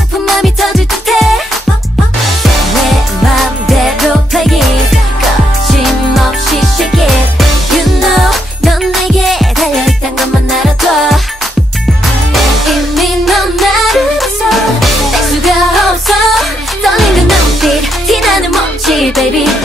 아픈 맘이 터질 듯해 내 맘대로 play 거침없이 shake 넌 내게 달려있단 것만 알아둬 이미 넌 나를 봤어 뗄 수가 없어 떨리는 눈빛 티나는 몸짓 baby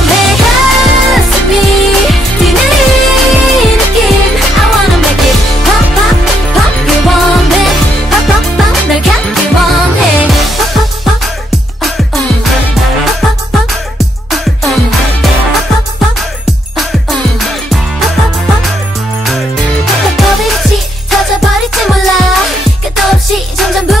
없이 점점